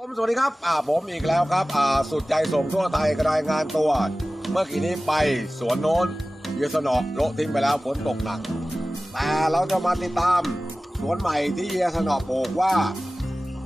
ผมสวัสดีครับอ่าผมอีกแล้วครับอ่าสุดใจส่งทั่วไทยรายงานตัว เมื่อกี้นี้ไปสวนโน้นเยสนอกโละทิ้งไปแล้วฝนตกหนัก แต่เราจะมาติดตามสวนใหม่ที่เยสนอกบอกว่า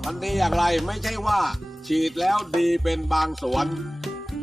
มันดีอย่างไรไม่ใช่ว่าฉีดแล้วดีเป็นบางสวน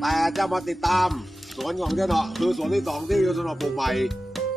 แต่จะมาติดตามสวนของเยสนอกคือสวนที่สองที่เยสนอปลูกใหม่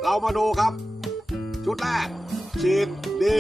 เรามาดูครับ ชุดแรกฉีดดี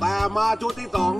แต่มาชุดที่สอง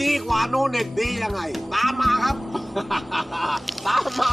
ดีกว่าโน่นเด็กดียังไง ตามมาครับ ตามมา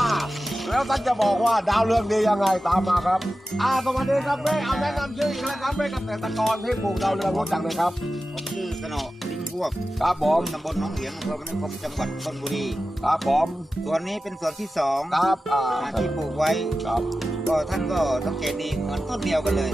แล้วท่านจะบอกว่าดาวเรืองดียังไงตามมาครับ อ่าสวัสดีครับเว้ยเอาแนะนำชื่ออีกแล้วครับเว้ยเกษตรกรที่ปลูกดาวเรืองรู้จักเลยครับ ผมชื่อสนอลิงพวก ครับผมตำบลหน้องเหลียงอำเภอพนัสนิคมจังหวัดชลบุรี ครับผมส่วนนี้เป็นส่วนที่สองครับอ่าอ่าที่ปลูกไว้ ครับ ก็ท่านก็สังเกตดีเหมือนต้นเดียวกันเลย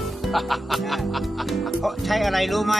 นะเพราะใช้อะไรรู้ไหม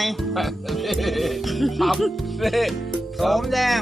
ครับนี่ โสมแดง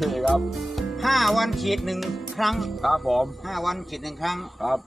นี่ครับ5วันฉีดหนึ่งครั้งครับผม5วันฉีดหนึ่งครั้ง ครับ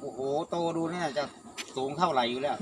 โอ้โหโตดูเนี่ยจะสูงเท่าไหร่อยู่แล้ว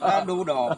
แล้วดูดอก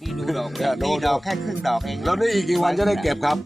นี่ดูดอกเนี่ยดูนี่ดอกดอกแค่ครึ่งดอกเองแล้วนี่อีกกี่วันจะได้เก็บครับ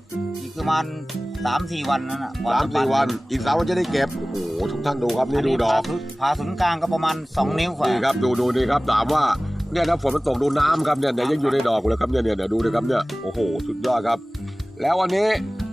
อีกประมาณสามสี่วันนั่นน่ะสามสี่วันอีกสามวันจะได้เก็บโอ้โหทุกท่านดูครับนี่ดูดอกผ่าศูนย์กลางก็ประมาณ2นิ้วกว่านี่ครับดูดูนี่ครับถามว่าเนี่ยนะฝนมันตกดูน้ำครับเนี่ยเนี่ยยังอยู่ในดอกอยู่เลยครับเนี่ยเนี่ยเดี๋ยวดูดิครับเนี่ยโอ้โหสุดยอดครับ แล้ววันนี้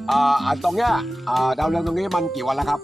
อ่าอันตรงเนี้ยอ่าดาวเรืองตรงนี้มันกี่วันแล้วครับ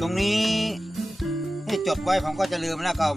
ตรงนี้ที่จดไว้ผมก็จะลืมแล้วก็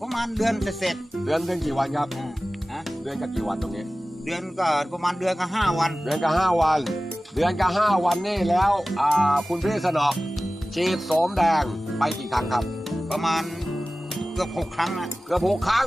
ประมาณเดือนเสร็จเดือนเดือนกี่วันครับๆอ่าฮะเดือนกับกี่วันตรงนี้ เดือนก็ประมาณเดือนก็ห้าวันเดือนกับห้าวัน เดือนกับห้าวันนี่แล้วอ่าคุณพี่สนอฉีดโสมแดงไปกี่ครั้งครับ ประมาณเกือบหกครั้งนะเกือบหกครั้ง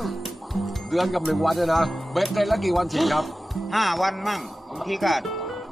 เดือนกับหนึ่งวันเนี่ยนะเบ็ดเสร็จแล้วกี่วันฉีดครับห้าวันมั่งบางทีก็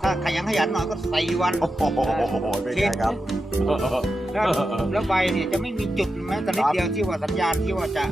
ถ้าขยันขยันหน่อยก็สี่วันโอ้โหเป็นไงครับ แล้วแล้วใบเนี่ยจะไม่มีจุดแม้แต่นิดครับเดียวที่ว่าสัญญาณที่ว่าจะ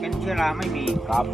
เป็นเชื้อราไม่มีครับ